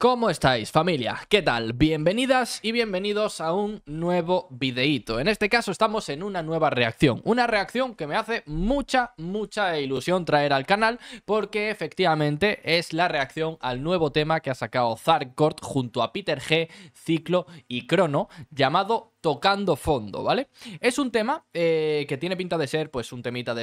¿Cómo estáis familia? ¿Qué tal? Bienvenidas y bienvenidos a un nuevo videíto. En este caso estamos en una nueva reacción. Una reacción que me hace mucha, mucha ilusión traer al canal porque efectivamente es la reacción al nuevo tema que ha sacado Zarkort junto a Peter G, Ciclo y Crono llamado Tocando Fondo, ¿vale? Es un tema eh, que tiene pinta de ser pues un temita de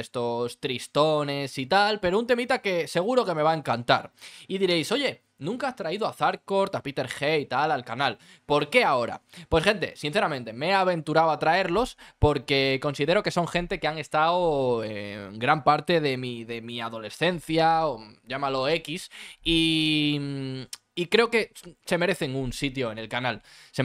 estos tristones y tal, pero un temita que seguro que me va a encantar. Y diréis, oye, Nunca has traído a Zarkort, a Peter G y tal al canal. ¿Por qué ahora? Pues gente, sinceramente, me he aventurado a traerlos porque considero que son gente que han estado en gran parte de mi, de mi adolescencia, o llámalo X, y... Y creo que se merecen un sitio en el canal. Se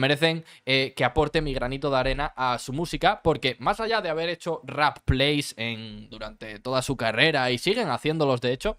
merecen eh, que aporte mi granito de arena a su música. Porque más allá de haber hecho rap plays en, durante toda su carrera y siguen haciéndolos de hecho,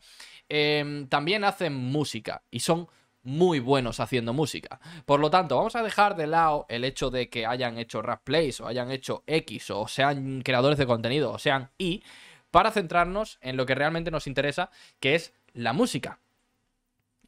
Em, también hacen música y son muy buenos haciendo música. Por lo tanto, vamos a dejar de lado el hecho de que hayan hecho rap plays o hayan hecho X o sean creadores de contenido o sean Y para centrarnos en lo que realmente nos interesa, que es la música.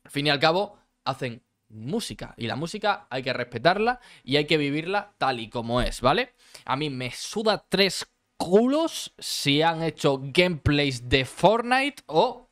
Al fin y al cabo, hacen música y la música hay que respetarla y hay que vivirla tal y como es, ¿vale? A mí me suda tres culos si han hecho gameplays de Fortnite o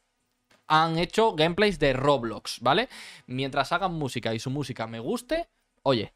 han hecho gameplays de Roblox, ¿vale? Mientras hagan música y su música me guste, oye,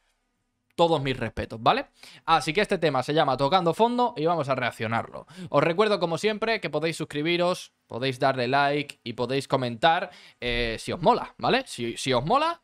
todos mis respetos, ¿vale? Así que este tema se llama Tocando Fondo y vamos a reaccionarlo. Os recuerdo, como siempre, que podéis suscribiros, podéis darle like y podéis comentar eh, si os mola, ¿vale? Si, si, os mola,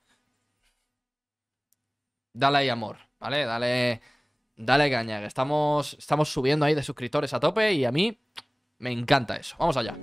dale ahí amor, ¿vale? Dale, dale caña, que estamos, estamos subiendo ahí de suscriptores a tope y a mí me encanta eso. Vamos allá.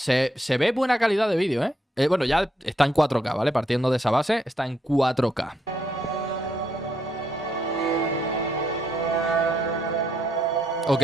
Se, ve buena calidad de vídeo, ¿eh? ¿eh? Bueno, ya está en 4K, ¿vale? Partiendo de esa base, está en 4K. Ok.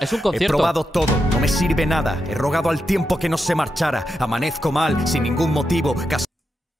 Es un concierto. He probado todo, no me sirve nada. He rogado al tiempo que no se marchara. Amanezco mal, sin ningún motivo.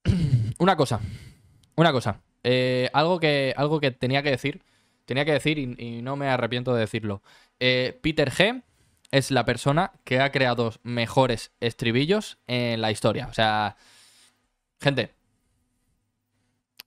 una cosa. Una cosa. Eh, algo, que, algo que tenía que decir. Tenía que decir y, no me arrepiento de decirlo. Eh, Peter G es la persona que ha creado mejores estribillos en la historia. O sea, gente,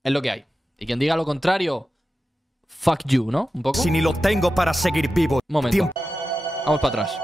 es lo que hay. Y quien diga lo contrario, fuck you, ¿no? Un poco. Si ni lo tengo para seguir vivo. Momento. Vamos para atrás.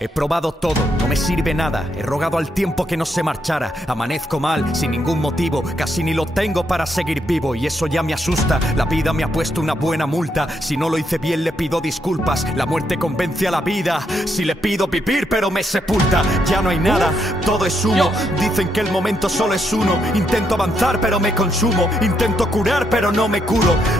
He probado todo, me sirve nada. He rogado al tiempo que no se marchara. Amanezco mal, sin ningún motivo. Casi ni lo tengo para seguir vivo y eso ya me asusta. La vida me ha puesto una buena multa. Si no lo hice bien, le pido disculpas. La muerte convence a la vida. Si le pido vivir, pero me sepulta. Ya no hay nada, todo es humo. Dicen que el momento solo es uno. Intento avanzar, pero me consumo. Intento curar, pero no me curo.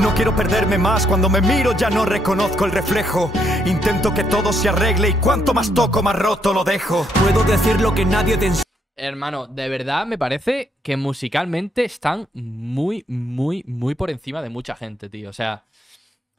No quiero perderme más. Cuando me miro, ya no reconozco el reflejo. Intento que todo se arregle y cuanto más todo como más roto lo dejo. Puedo decir lo que nadie te Hermano, de verdad me parece que musicalmente están muy, muy, muy por encima de mucha gente, tío. O sea,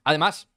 además,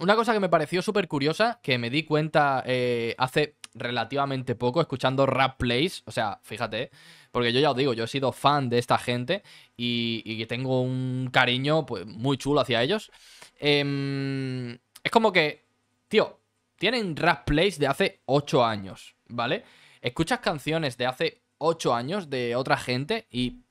una cosa que me pareció súper curiosa, que me di cuenta eh, hace relativamente poco, escuchando rap plays, o sea, fíjate, porque yo ya os digo, yo he sido fan de esta gente y, y tengo un cariño pues, muy chulo hacia ellos. Em, es como que, tío, tienen rap plays de hace 8 años, ¿vale? Escuchas canciones de hace 8 años de otra gente y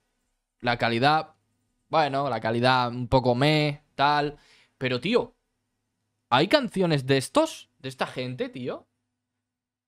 la calidad, bueno, la calidad un poco me, tal. Pero, tío, ¿hay canciones de estos? ¿De esta gente, tío?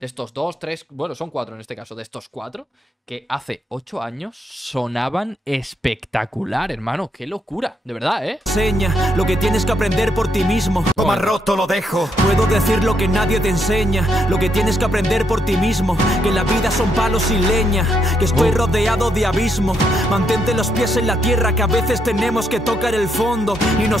De estos dos, tres, bueno, son cuatro en este caso, de estos cuatro, que hace ocho años sonaban espectacular, hermano. Qué locura, de verdad, ¿eh? Enseña lo que tienes que aprender por ti mismo. Como roto lo dejo. Puedo decir lo que nadie te enseña, lo que tienes que aprender por ti mismo. Que la vida son palos y leña, que estoy oh. rodeado de abismo. Mantente los pies en la tierra, que a veces tenemos que tocar el fondo. Y no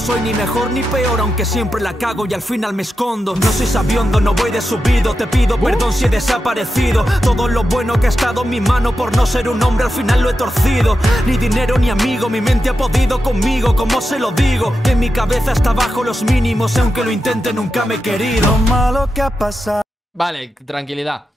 soy ni mejor ni peor, aunque siempre la cago y al final me escondo. No soy sabiondo, no voy de subido, te pido perdón si he desaparecido. Todo lo bueno que ha estado en mi mano por no ser un hombre al final lo he torcido Ni dinero ni amigo, mi mente ha podido conmigo Como se lo digo, en mi cabeza está bajo los mínimos Aunque lo intente nunca me he querido Lo malo que ha pasado Vale, tranquilidad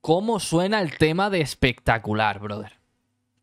¿Cómo suena el tema de espectacular, brother?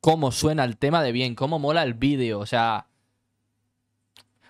¿Cómo suena el tema de bien? ¿Cómo mola el vídeo? O sea...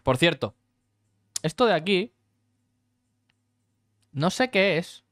Por cierto, esto de aquí No sé qué es,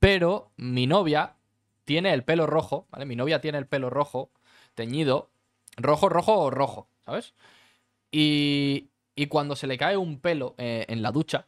pero mi novia tiene el pelo rojo, ¿vale? Mi novia tiene el pelo rojo, teñido, rojo, rojo o rojo, ¿sabes? Y, y cuando se le cae un pelo eh, en la ducha,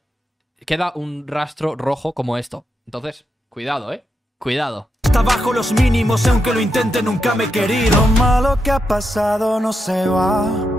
queda un rastro rojo como esto. Entonces, cuidado, ¿eh? Cuidado. Está bajo los mínimos, aunque lo intente nunca me he querido. Lo malo que ha pasado no se va.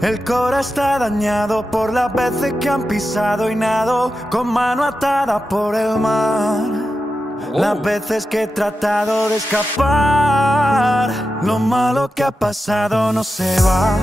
El cora está dañado por las veces que han pisado y nado con mano atada por el mar. Las Oh. veces que he tratado de escapar, lo malo que ha pasado no se va.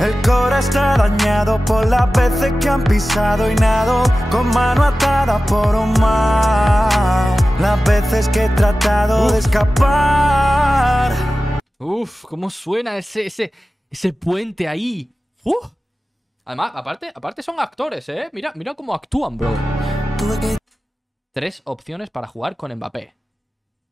El cora está dañado por las veces que han pisado y nado con mano atada por un mar. Las veces que he tratado de escapar. Uf, cómo suena ese, ese, ese puente ahí. ¡Uf! Además, aparte, aparte son actores, ¿eh? Mira, mira cómo actúan, bro. Tres opciones para jugar con Mbappé.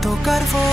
tocar fondo.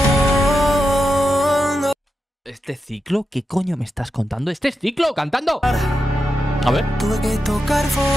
¿Este ciclo? ¿Qué coño me estás contando? ¿Este es ciclo cantando? A ver. Tuve que tocar fondo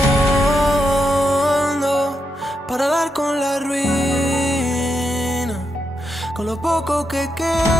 para dar con la ruina, con lo poco que queda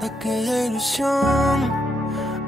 de aquella ilusión.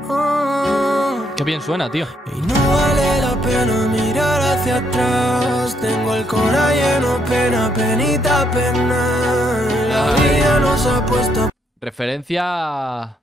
Oh, Qué bien suena, tío. y no vale la pena mirar hacia atrás. Tengo el corazón lleno, pena, penita, pena. La vida nos ha puesto Referencia.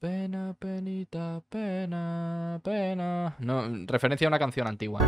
Pena, penita, pena, pena. No, referencia a una canción antigua.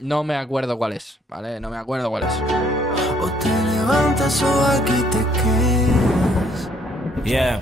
No me acuerdo cuál es, ¿vale? No me acuerdo cuál es. O te levantas o aquí te quedas. Yeah,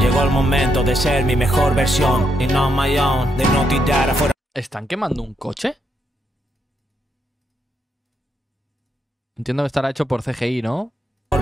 llegó el momento de ser mi mejor versión. Y no my own, de no tirar afuera. ¿Están quemando un coche? Entiendo que estará hecho por CGI, ¿no?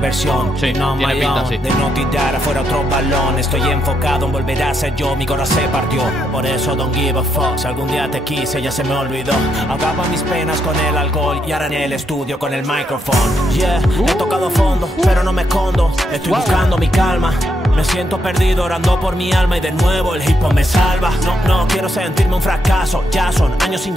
Mejor versión, Sí, no tiene pinta, sí. de no tirar afuera otro balón. Estoy enfocado en volver a ser yo, mi corazón se partió. Por eso don't give a fuck. Si algún día te quise, ya se me olvidó. Ahogaba mis penas con el alcohol y ahora en el estudio con el micrófono. Yeah, he tocado fondo, pero no me escondo. Estoy buscando mi calma. Me siento perdido orando por mi alma y de nuevo el hip hop me salva. No, no quiero sentirme un fracaso. Ya son años sin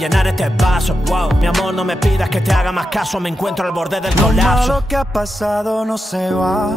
llenar este vaso. Wow, mi amor, no me pidas que te haga más caso. Me encuentro al borde del Lo colapso. malo que ha pasado no se va.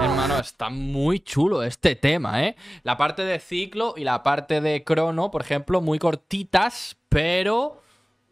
Hermano, está muy chulo este tema, ¿eh? La parte de ciclo y la parte de crono, por ejemplo, muy cortitas, pero...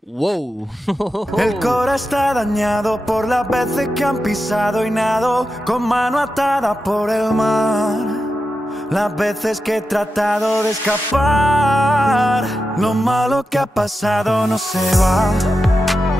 ¡Wow! El cora está dañado por las veces que han pisado y nado con mano atada por el mar. Las veces que he tratado de escapar. Lo malo que ha pasado no se va.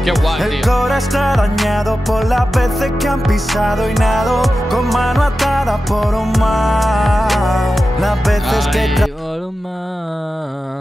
¡Qué guay, El tío! cora está dañado por las veces que han pisado y nado con mano atada por un mar. Las veces que he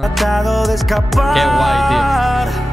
tratado de escapar. Qué guay,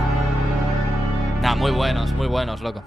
Nah, muy buenos, muy buenos, loco.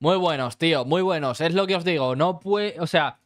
Muy buenos, tío, muy buenos. Es lo que os digo, no puede... O sea,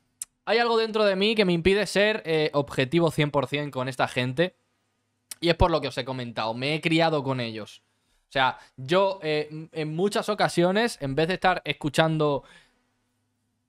hay algo dentro de mí que me impide ser eh, objetivo 100% con esta gente. Y es por lo que os he comentado. Me he criado con ellos. O sea, yo eh, en muchas ocasiones, en vez de estar escuchando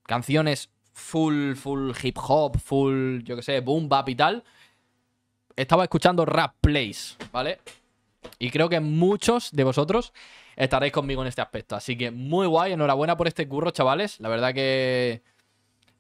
canciones full, full hip hop, full, yo que sé, boom bap y tal, estaba escuchando rap plays, ¿vale? Y creo que muchos de vosotros estaréis conmigo en este aspecto. Así que muy guay, enhorabuena por este curro, chavales. La verdad que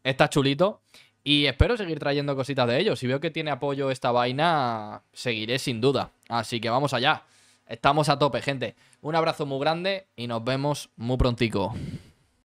está chulito. Y espero seguir trayendo cositas de ellos. Si veo que tiene apoyo esta vaina, seguiré sin duda. Así que vamos allá. Estamos a tope, gente. Un abrazo muy grande y nos vemos muy prontico.